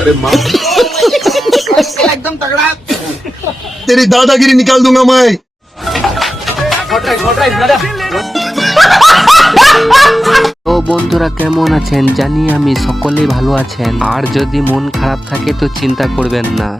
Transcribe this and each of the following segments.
अरे माँ एकदम तगड़ा तेरी दादागिरी निकाल दूंगा मैं তো বন্ধুরা কেমন আছেন জানি আমি সকলেই ভালো আছেন আর যদি মন খারাপ থাকে তো চিন্তা করবেন না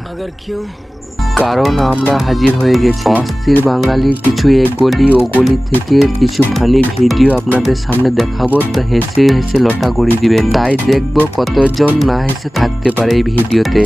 কারণ আমরা হাজির হয়ে গেছি। অস্থির বাঙালির কিছু এক গলি, ও গলি থেকে কিছু ফানি ভিডিও আপনাদের সামনে দেখাবো, তা হেসে হেসে লটা গড়ি দিবেন। তাই দেখব কতজন না হেসে থাকতে পারে এই ভিডিওতে।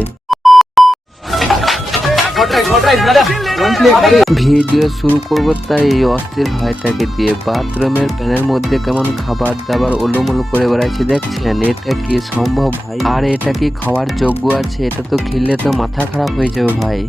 ভিডিও শুরু করব তাই এই অস্থির ভয়টাকে দিয়ে। বাথরুমের প্যানের মধ্যে কেমন খাবার দাবার ওলোমোলো করে বেড়াচ্ছে দেখছেন? এটা কি সম্ভব ভাই? আর এটা কি খাওয়ার যোগ্য আছে? এটা তো খেলে তো মাথা খারাপ হয়ে যাবে ভাই।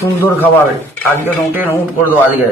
সুন্দর খাবার। আজকে নোটে নোট করে দেবো আজকে।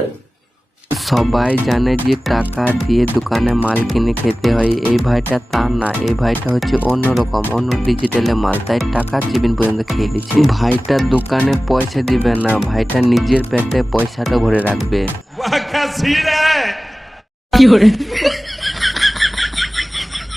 সবাই জানে যে টাকা দিয়ে দোকানে মাল কিনে খেতে হয় এই ভাইটা তা না এই ভাইটা হচ্ছে অন্যরকম অন্য ডিজিটালে মাল তাই টাকা চিবিন পর্যন্ত খেয়ে দিচ্ছে। ভাইটা দোকানে পয়সা দিবে না ভাইটা নিজের পেটে পয়সাটা ভরে রাখবে।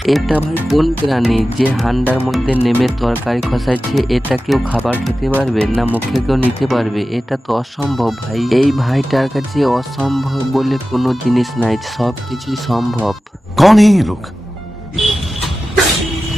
এটা ভাই কোন প্রাণী যে হান্ডার মধ্যে নেমে তরকারি খসাইছে এটা কেউ খাবার খেতে পারবে না মুখে কেউ নিতে পারবে? এটা তো অসম্ভব ভাই। এই ভাইটার কাছে অসম্ভব বলে কোনো জিনিস নাই সব কিছুই সম্ভব। কোন লোক?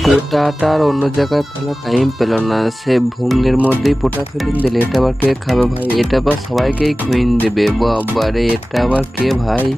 পোটাটা আর অন্য জায়গায় ফেলা টাইম পেল না। সে ভুঙ্গের মধ্যেই পোটা ফেলে দিলে। এটা আবার কে খাবে ভাই? এটা আবার সবাইকেই খুইন দেবে। বাবারে এটা আবার কে ভাই?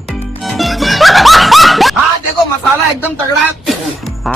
দেখো মশালা একদম তগড়া।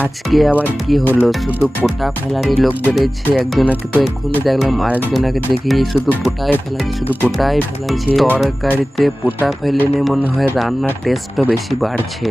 আজকে আবার কি হলো? শুধু পোটা ফেলারই লোক বেড়েছে একজনাকে তো এক্ষুনি দেখলাম আরেকজনাকে দেখি শুধু পোটাই ফেলাছে শুধু পোটাই ফেলাইছে। তরকারিতে পোটা ফেলে নিয়ে মনে হয় রান্নার টেস্টও বেশি বাড়ছে।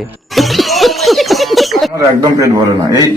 একদম পেট ভরে না এই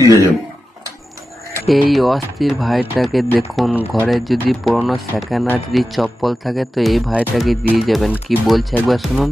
এই অস্থির ভাইটাকে দেখুন ঘরে যদি পুরনো সেকেন্ড যদি চপ্পল থাকে তো এই ভাইটাকে দিয়ে যাবেন। কি বলছে একবার শুনুন।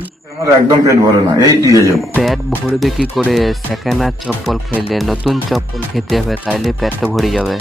চপ্পল খেলে, নতুন চপ্পল খেতে হবে, তাইলে ভরে যাবে।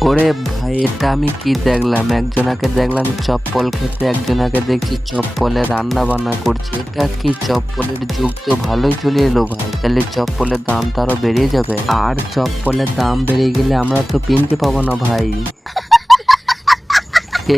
ওরে ভাই, এটা আমি কি দেখলাম? একজনাকে দেখলাম চপ্পল খেতে, একজনাকে দেখছি চপ্পলে রান্না বান্না করছে। এটা কি চপ্পলের যুগ? তো ভালোই চলে এলো ভাই। তাহলে চপ্পলের দাম তো আরও বেড়ে যাবে। আর চপ্পলের দাম বেড়ে গেলে আমরা তো কিনতে পাবো না ভাই।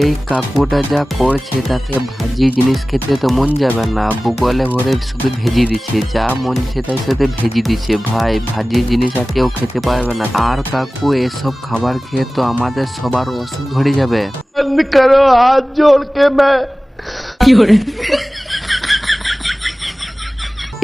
এই কাকুটা যা করছে তাতে ভাজি জিনিস খেতে তো মন যাবে না। ভূগোলে ভরে শুধু ভেজি দিচ্ছে। যা মন সে তাই সাথে ভেজি দিচ্ছে। ভাই ভাজি জিনিস আর কেউ খেতে পারবে না। আর কাকু এসব খাবার খেয়ে তো আমাদের সবার অসুখ ধরে যাবে।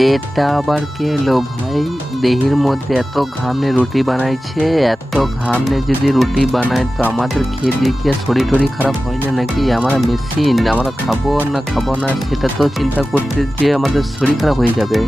এটা আবার কে এলো ভাই? দেহির মধ্যে এত ঘামনে রুটি বানাইছে, এত ঘামনে যদি রুটি বানায় তো আমাদের খেয়ে দিয়ে কি শরীর টরি খারাপ হয় না নাকি? আমরা মেশিন, আমরা খাব না খাব না, সেটা তো চিন্তা করতে যে আমাদের শরীর খারাপ হয়ে যাবে।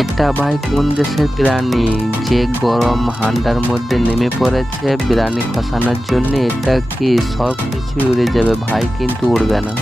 এটা ভাই কোন দেশের প্রাণী? যে গরম হান্ডার মধ্যে নেমে পড়েছে, বিরানি খসানোর জন্য, এটা কি সব কিছু উড়ে যাবে ভাই? কিন্তু উড়বে না।